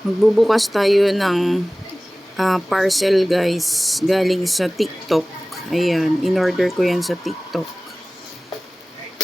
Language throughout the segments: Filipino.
Magbubukas tayo ng ah, parcel guys galing sa TikTok. Ayan, in-order ko yan sa TikTok.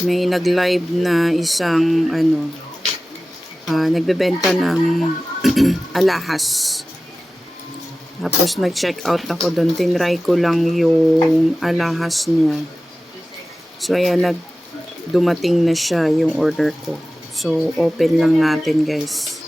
May nag-live na isang ano ah, nagbebenta ng alahas. Tapos nag-check out ako doon. Tinry ko lang yung alahas niya. So ayan, nag dumating na siya yung order ko. So open lang natin guys.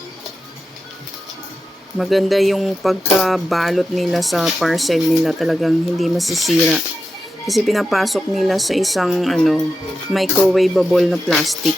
Maganda yung pagkabalot nila sa parcel nila talagang hindi masisira. Kasi pinapasok nila sa isang ano, microwavable na plastic.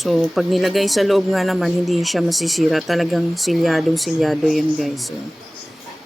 So, pag nilagay sa loob nga naman, hindi siya masisira. Talagang silyadong silyado yun guys. So,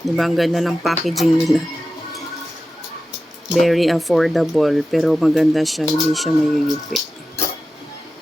di ba ang ganda ng packaging nila? Very affordable, pero maganda siya. Hindi siya mayuyupi.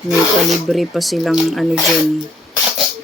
May palibre pa silang ano dyan.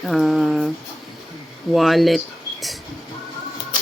Ah, wallet.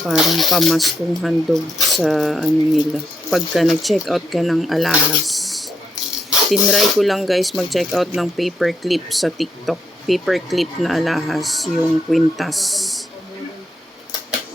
Parang pamaskong handog sa ano nila. Pagka nag-check out ka ng alahas. Tinry ko lang guys mag-check out ng paper clip sa tiktok. Paper clip na alahas yung quintas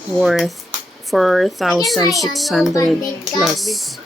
worth 4,600 plus.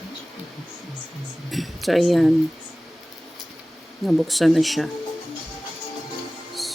So ayan. Nabuksan na siya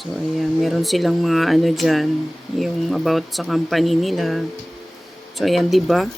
So, ayan. Meron silang mga ano dyan. Yung about sa company nila. So, ayan, di ba?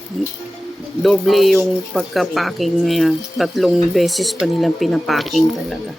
Doble yung pagka-packing niya. Tatlong beses pa nilang pinapacking talaga.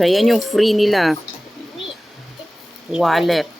So, ayan yung free nila. Wallet.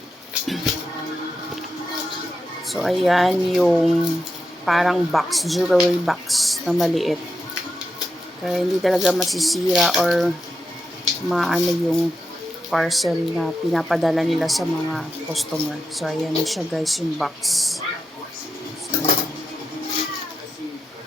So, ayan yung parang box, jewelry box na maliit. Kaya hindi talaga masisira or maano yung parcel na pinapadala nila sa mga customer. So, ayan siya guys, yung box. So.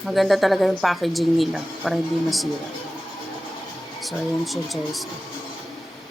Maganda talaga yung packaging nila para hindi masira. So, ayan siya guys.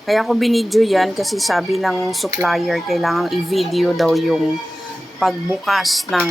Kaya ako binidyo yan kasi sabi ng supplier kailangan i-video daw yung pagbukas ng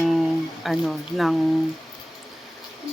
ano ng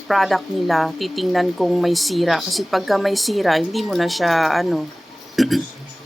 product nila titingnan kung may sira kasi pagka may sira hindi mo na siya ano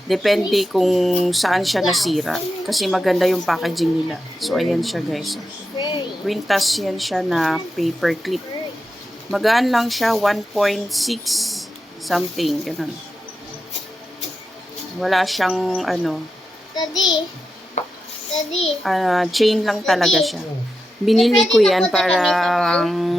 Depende kung saan siya nasira. Kasi maganda yung packaging nila. So, ayan siya guys. Quintas yan siya na paper clip. Magaan lang siya. 1.6 something. Ganun. Wala siyang ano. Daddy. Daddy. ah, chain lang talaga siya. Binili ko yan para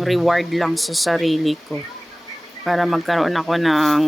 reward lang sa sarili ko. Para magkaroon ako ng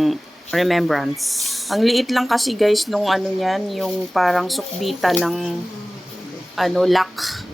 remembrance. Ang liit lang kasi guys nung ano niyan, yung parang sukbita ng ano lock.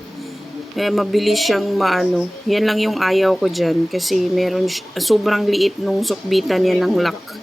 Kaya mabilis siyang maano. Yan lang yung ayaw ko dyan kasi meron sobrang liit nung sukbita niya ng lock.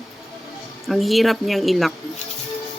Ang hirap niyang ilak.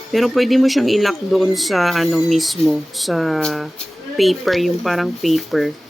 Pero pwede mo siyang ilak doon sa ano mismo, sa paper, yung parang paper.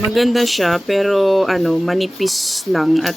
Maganda siya, pero ano, manipis lang. At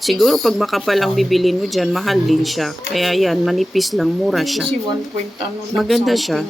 siguro pag makapal ang bibilin mo dyan, mahal din siya. Kaya yan, manipis lang, mura siya. Kasi 1 point ano lang Maganda siya.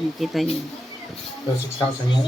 Nakita niyo. So, 6,000 yan?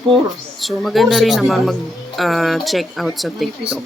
Four. So, maganda rin naman mag-check out sa TikTok.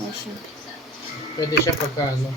Pwede siya pagka, ano,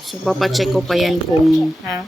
So, papacheck ko pa yan kung Ha?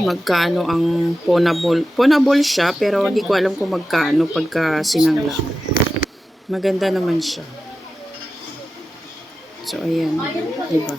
Magkano ang ponable. Ponable siya, pero hindi ko alam kung magkano pagka sinangla. Maganda naman siya. So, ayan. Diba?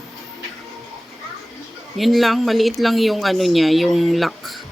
Yun lang, maliit lang yung ano niya, yung lock.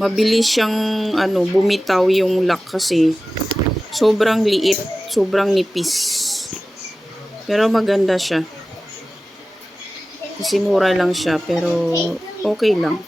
Mabilis siyang ano, bumitaw yung lock kasi sobrang liit, sobrang nipis. Pero maganda siya. Kasi mura lang siya, pero okay lang.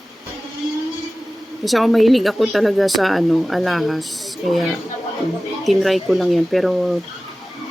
Kasi ako mahilig ako talaga sa ano, alahas. Kaya mm, tinry ko lang yan. Pero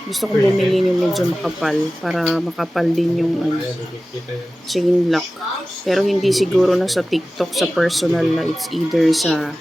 gusto kong bumili yung medyo makapal para makapal din yung ano, chain lock. Pero hindi siguro na sa TikTok, sa personal na it's either sa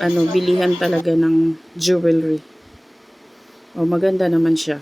ano, bilihan talaga ng jewelry. O maganda naman siya.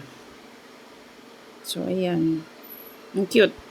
So ayan. Ang cute.